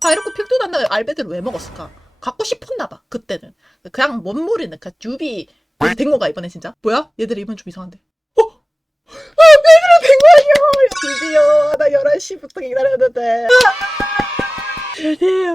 다이렇고 픽도 난다 알베드를 왜 먹었을까? 갖고 싶었나 봐 그때는. 그냥 뭔 모르는 그 듀비 된 건가 이번에 진짜? 뭐야? 얘들 이번 좀 이상한데. 어? 아 베드로 된거 아니야 드디어 나 11시부터 기다렸는데. 아, 드디어.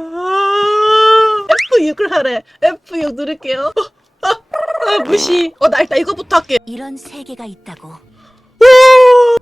F6을 하래. F6 누를게요. 어, 아, 아 무시. 어나 일단 이거부터 할게. 이런 세계가 있다고.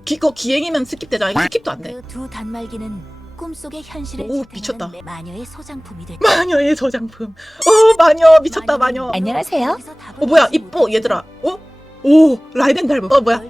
이거 기행이면 스킵 되잖아. 이거 스킵도 안돼. 그두 단말기는 꿈속의 현실을 오, 미쳤다. 내 마녀의 소장품이 됐다. 마녀의 저장품. 어 마녀 미쳤다 마녀. 안녕하세요. 어 뭐야 이뻐 얘들아. 어? 오 라이덴 닮은 어 뭐야?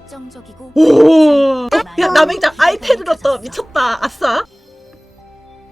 오. 야 남행장 아이템을 얻어. 미쳤다. 아싸.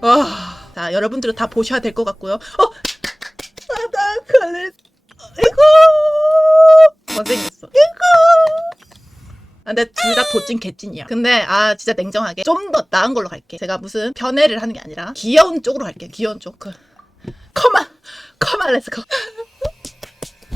아, 자 여러분들은 다 보셔야 될 것 같고요. 어 아나 이거 못생겼어. 이거 아, 근데 둘 다 도찐 개찐이야. 근데 아 진짜 냉정하게 좀 더 나은 걸로 갈게. 제가 무슨 편애를 하는 게 아니라 귀여운 쪽으로 갈게. 귀여운 쪽 그 컴온 컴온 렛츠고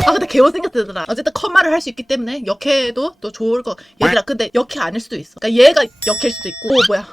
아 근데 개워 생겼더라 어쨌든 컴마를 할 수 있기 때문에 역해도 또 좋을 거. 얘들아 근데 역해 아닐 수도 있어. 그러니까 얘가 역해일 수도 있고. 오 뭐야.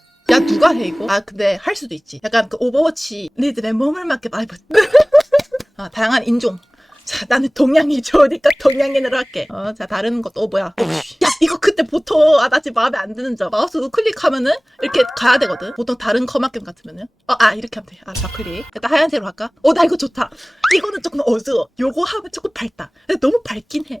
야 누가 해 이거? 아 근데 할 수도 있지. 약간 그 오버워치. 니들의 몸을 맞게 보 아, 다양한 인종 자 나는 동양이 좋으니까 동양인으로 할게. 어 자 다른 것도 어 뭐야. 어, 야 이거 그때 보통 아 나 지금 마음에 안 드는 점. 마우스 우클릭하면은 이렇게 가야 되거든. 보통 다른 커마겜 같으면은. 어 아 이렇게 하면 돼 아 좌클릭. 일단 하얀색으로 할까? 어 나 이거 좋다. 이거는 조금 어두워. 요거 하면 조금 밝다. 근데 너무 밝긴 해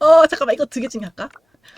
어 잠깐만. 이거 두 개 중에 할까?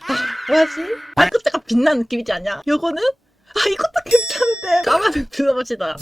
아 뭐하지? 빨급 약간 빛나는 느낌이지 않냐? 요거는? 아 이것도 괜찮은데. 마음에 들어봅시다.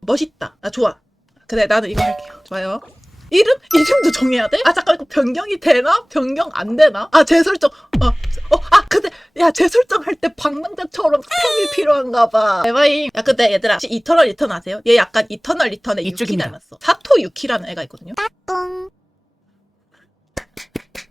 멋있다. 아 좋아. 그래 나는 이거 할게요. 좋아요 이름? 이름도 정해야 돼? 아 잠깐 이거 변경이 되나? 변경 안 되나? 아 재설정 어, 어, 아 근데 야 재설정할 때 방랑자처럼 스팸이 필요한가 봐 에바임 야 근데 얘들아 혹시 이터널 리턴 아세요? 얘 약간 이터널 리턴의 유키 이쪽입니다. 닮았어 사토 유키라는 애가 있거든요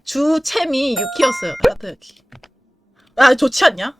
주챔이 유키였어요 사토 유키 아 좋지 않냐?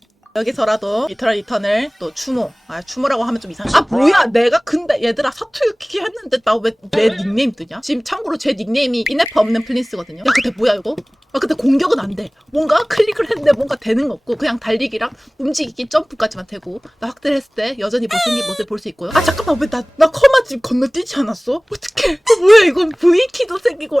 어? 여기서라도 이터널 리턴을 또 추모 아 추모라고 하면 좀 이상해 아 뭐야? 내가 근데 얘들아 사토유키 했는데 나 왜 내 닉네임 뜨냐? 지금 참고로 제 닉네임이 이네퍼 없는 플린스거든요. 야 근데 뭐야 이거? 아 근데 공격은 안돼. 뭔가 클릭을 했는데 뭔가 되는 거 없고 그냥 달리기랑 움직이기 점프까지만 되고 나 확대를 했을 때 여전히 못생긴 모습을 볼수 있고요. 아 잠깐만 왜나나 커마 지금 건너뛰지 않았어? 어떡해? 어, 뭐야 이건 V키도 생기고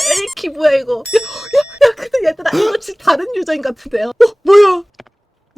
L키 뭐야 이거? 야 야 야 근데 얘들아 이거 진짜 다른 유저인 같은데요? 어 뭐야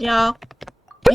야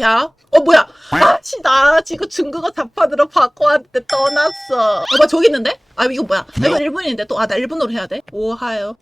야, 어 뭐야? 아, 씨, 나 지금 중국어 답판으로 바꿔왔는데 떠났어. 어, 뭐 저기 있는데? 아 이거 뭐야? 아, 이거 일본인데 또 아 나 일본어로 해야 돼? 오하요.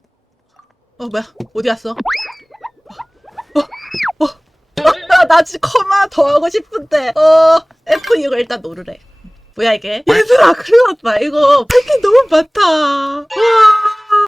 어 뭐야? 어디 갔어? 어, 어, 어, 나, 나 지금 커마 더 하고 싶은데. 어, F6을 일단 노르래. 뭐야 이게? 얘들아 큰일 났다. 이거 할 게 너무 많다. 와.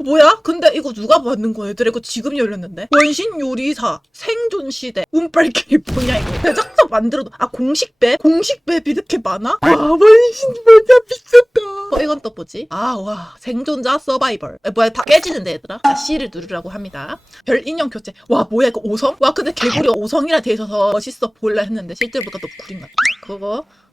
뭐야? 근데 이거 누가 받는 거야? 얘들아 이거 지금 열렸는데? 원신 요리사 생존 시대 운빨게 뭐냐 이거 제작자 만들어도 아 공식배? 공식배 이렇게 많아? 와 원신 뭐냐 미쳤다 어 이건 또 뭐지? 아 와 생존자 서바이벌 에, 뭐야 다 깨지는데 얘들아 자 C를 누르라고 합니다 별 인형 교체 와 뭐야 이거 5성? 와 근데 개구리 5성이라 돼 있어서 멋있어 보일라 했는데 보니까 또 구린 같아 그거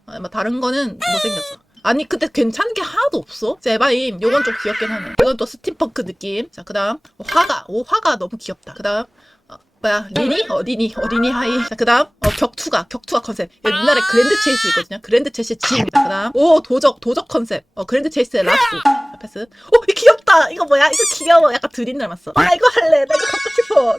아, 뭐 다른 거는 못생겼어 아니 근데 괜찮은 게 하나도 없어. 제바임. 요건 좀 귀엽긴 하네. 이건 또 스팀펑크 느낌. 자 그다음. 어, 화가. 오 화가 너무 귀엽다. 그다음. 어, 뭐야? 리니? 어디니? 어디니? 하이. 자 그다음. 어 격투가. 격투가 컨셉. 옛날에 그랜드 체이스 있거든요. 그랜드 체이스 지입니다. 그다음. 오 도적. 도적 컨셉. 어 그랜드 체이스의 라스. 자, 패스 오이 귀엽다. 이거 뭐야? 이거 귀여워. 약간 드린 닮았어. 아, 나 이거 할래. 나 이거 갖고 싶어.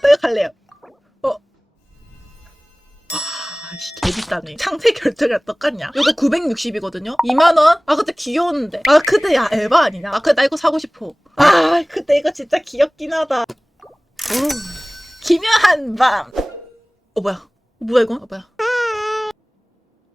나 이거 갈래요 아씨 개비싸네. 창세 결제가 똑같냐? 이거 960이거든요? 2만 원? 아 근데 귀여운데. 아 근데 야 에바 아니냐? 아 근데 나 이거 사고 싶어. 아 근데 이거 진짜 귀엽긴 하다. 오, 기묘한 밤. 어 뭐야? 어, 뭐야 이거 어 뭐야?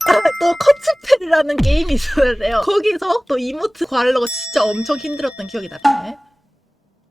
아, 또 커츠펠이라는 게임이 있었는데요. 거기서 또 이모트 구하려고 진짜 엄청 힘들었던 기억이 나네.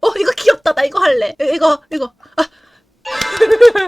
어 이거 귀엽다. 나 이거 할래. 이거 이거. 아,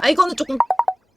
아 이거는 조금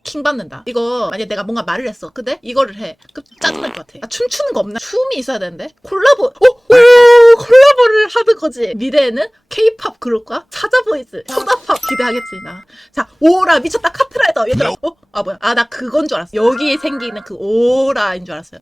킹 받는다. 이거 만약 내가 뭔가 말을 했어. 근데 이거를 해. 그럼 짜증날 것 같아. 아, 춤추는 거 없나? 춤이 있어야 되는데. 콜라보. 어, 오, 콜라보를 하는 거지. 미래에는 케이팝 그룹과 사자보이즈, 소다팝 기대하겠습니다. 자, 오라 미쳤다 카트라이더. 얘들아. 어? 아 뭐야? 아 나 그건 줄 알았어. 여기에 생기는 그 오라인 줄 알았어요.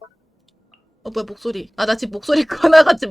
어 뭐야 목소리. 아 나 지금 목소리 꺼나가지고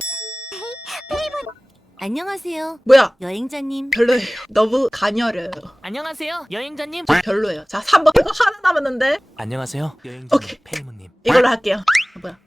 안녕하세요. 뭐야? 여행자님. 별로예요. 너무 가녀려요. 안녕하세요 여행자님 별로예요. 자, 3번 이거 하나 남았는데. 안녕하세요 여행자님 오케이. 페이모님 이걸로 할게요. 어, 뭐야?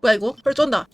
뭐야 이거? 헐 쫀다.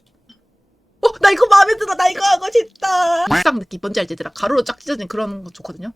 어, 나 이거 마음에 들어. 나 이거 하고 싶다. 일상 느낌 뭔지 알지? 얘들아 가로로 쫙 찢어진 그런 거 좋거든요.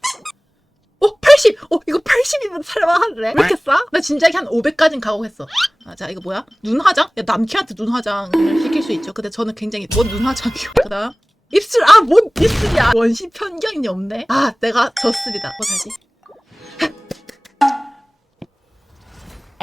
어, 80! 어, 이거 80이면 살만하네. 왜 이렇게 싸? 나 진작에 한 500까진 가고 했어. 아, 자, 이거 뭐야? 눈 화장? 야, 남캐한테 눈 화장을 시킬 수 있죠. 근데 저는 굉장히, 뭔 눈 화장이요? 그 다음, 입술! 아, 뭔 입술이야! 원시 편견이 없네. 아, 내가 졌습니다. 뭐 사지?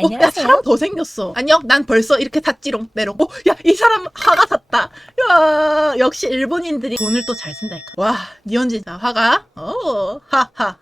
어, 야, 사람 더 생겼어. 안녕, 난 벌써 이렇게 샀지롱. 내로. 어, 야, 이 사람 화가 샀다. 야, 역시 일본인들이 돈을 또 잘 쓴다니까. 와, 니언진. 자, 화가. 어, 하하하.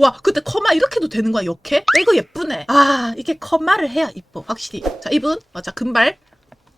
와, 근데 커마 이렇게도 되는 거야, 이렇게? 야, 이거 예쁘네. 아, 이게 커마를 해야 이뻐, 확실히. 자, 이분. 맞아, 금발.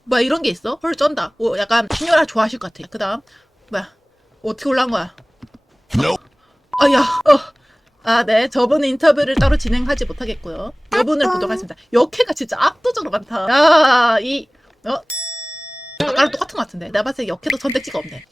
뭐야, 이런 게 있어? 헐, 쩐다. 오, 약간, 신녀라 좋아하실 것 같아. 그 다음, 뭐야. 어떻게 올라온 거야? 아, 야, 어. 아, 네. 저번 인터뷰를 따로 진행하지 못하겠고요. 여분을 보도록 하겠습니다. 역해가 진짜 압도적으로 많다. 야, 이, 어? 아까랑 똑같은 것 같은데. 내가 봤을 때 역해도 선택지가 없네.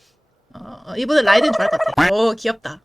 어, 어, 이분은 라이든 좋아할 것 같아. 오, 귀엽다.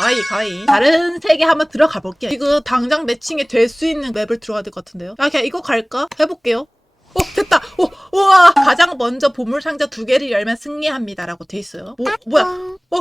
어, 가위, 가위. 다른 세계 한번 들어가 볼게요. 이거 당장 매칭이 될 수 있는 맵을 들어가야 될 것 같은데요. 아, 그냥 이거 갈까? 해볼게요. 어, 됐다. 오, 우와. 가장 먼저 보물 상자 두 개를 열면 승리합니다 라고 돼 있어요. 뭐, 뭐야? 어,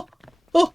어.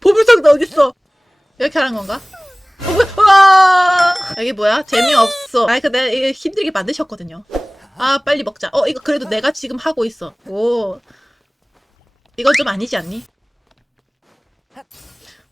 보물 상자 어딨어? 이렇게 하는 건가? 어, 뭐야? 우와! 이게 뭐야? 재미없어. 아, 근데 이게 힘들게 만드셨거든요. 아, 빨리 먹자. 어, 이거 그래도 내가 지금 하고 있어. 오. 이건 좀 아니지 않니?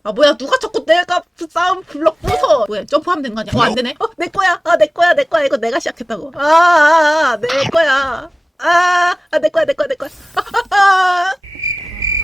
아, 뭐야. 누가 자꾸 내가 그 싸움 블럭 부숴. 뭐야. 점프하면 된 거 아니야? 어, 안 되네. 어, 내 거야. 아, 내 거야. 내 거야. 이거 내가 시작했다고. 아, 아, 아, 내 거야. 아, 아, 내 거야. 내 거야. 내 거야. 아, 아, 아.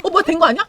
어, 뭐야. 된 거 아니야?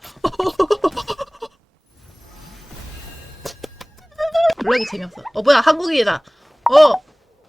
블럭이 재미없어. 어 뭐야 한국인이다. 어,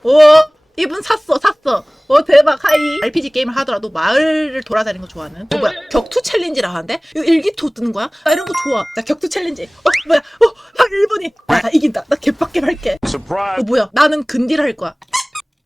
어 이분 샀어 샀어. 어 대박 하이. RPG 게임을 하더라도 마을을 돌아다니는 거 좋아하는. 어 뭐야 격투 챌린지라 하는데 이거 일기토 뜨는 거야? 나 이런 거 좋아. 나 격투 챌린지. 어 뭐야 어한 일본이. 야, 나 이긴다. 나 개빡게 할게. 어! 뭐야 나는 근딜 할 거야.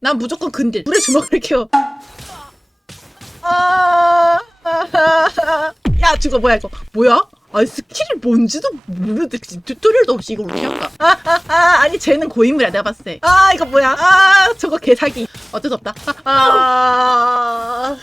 난 무조건 근딜. 불에 주먹을 켜. 아, 아하하. 야 저거 뭐야 이거 뭐야? 아 스킬이 뭔지도 모르는데 튜토리얼도 없이 이걸 어떻게 할까? 아하하 아니 쟤는 고인물이야 내가 봤을 때. 아 이거 뭐야? 아 저거 개사기. 어쩔 수 없다. 아.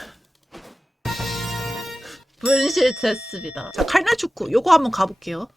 분실 됐습니다. 자 칼날 축구 요거 한번 가볼게요.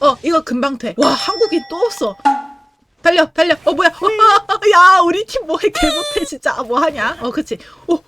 어 이거 금방 돼. 와 한국인 또 없어. 달려 달려. 어 뭐야? 어, 야 우리 팀 뭐해 개 못해 진짜. 아, 뭐 하냐? 어 그치. 어.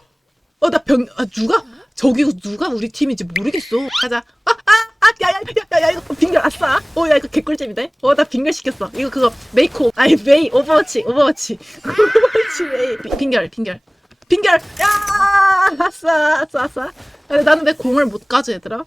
어, 나 병, 아, 누가, 저기 누가 우리 팀인지 모르겠어. 가자. 아, 아, 아, 야, 야, 야, 야, 야, 이거 빙결 아싸. 어, 야, 이거 개꿀잼인데? 어, 나 빙결 시켰어. 이거 그거, 메이코. 아니, 메이, 오버워치, 오버워치. 오버워치 메이. 비- 빙결, 빙결. 빙결! 야! 아싸, 아싸, 아싸. 아, 나는 왜 공을 못 가져, 얘들아?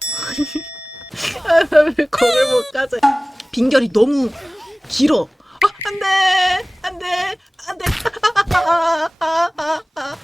아, 왜 공을 못 가져? 빙결이 너무 길어. 아, 안 돼! 안 돼! 안 돼! 아, 아, 아, 아.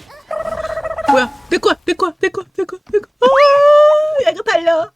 뭐야? 내 거야, 내 거야, 내 거야, 내 거야, 내 거야. 아, 야, 이거 달려.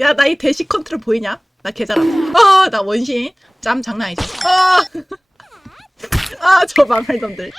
야, 나이 대시 컨트롤 보이냐? 나 개잘아. 아, 나 원신. 짬 장난 아니지. 아, 아, 저 망할놈들.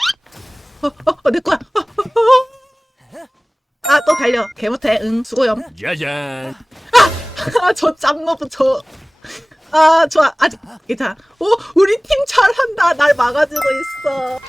어, 어, 어, 내 거야. 어, 어, 어. 아, 또 달려. 개 못해. 응, 수고염. 짜잔! 아, 저 짬노브 저. 아, 좋아. 아직 괜찮아. 오, 우리 팀 잘한다. 날 막아주고 있어.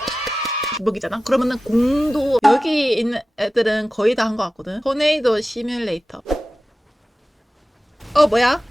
기복이잖아. 그러면은 공도 여기 있는 애들은 거의 다 한 것 같거든. 토네이도 시뮬레이터. 어, 뭐야?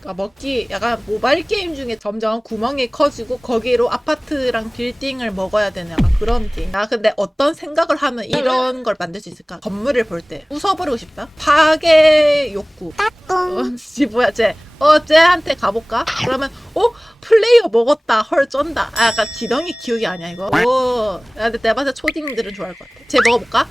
그러니까 먹기 약간 모바일 게임 중에 점점 구멍이 커지고 거기로 아파트랑 빌딩을 먹어야 되는 약간 그런 게임. 나 근데 어떤 생각을 하면 이런 걸 만들 수 있을까? 건물을 볼때 부숴버리고 싶다. 파괴 욕구. 어, 지 뭐야 쟤. 어 쟤한테 가볼까? 그러면 어 플레이어 먹었다. 헐 쩐다. 아 약간 지덩이 키우기 아니야 이거? 오. 야, 근데 내가 봤을 때 초딩들은 좋아할 것 같아. 쟤 먹어볼까?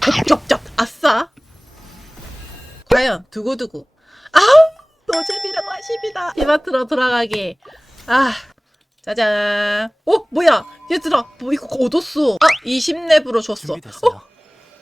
겹겹겹. 아싸. 과연 두구두구. 아우 노잼이라고 하십니다. 이마트로 돌아가기. 아, 짜잔. 어, 뭐야? 얘들아, 뭐 이거 얻었어. 아, 20렙으로 줬어. 준비됐어요.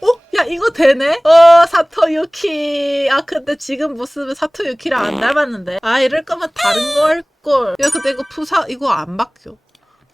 어, 야, 이거 되네? 어, 사토유키. 아, 근데 지금 모습은 사토유키랑 안 닮았는데. 아, 이럴 거면 다른 거 할걸. 야, 근데 이거 푸사, 이거 안 박혀.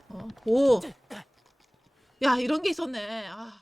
어, 오. 야, 이런 게 있었네. 아.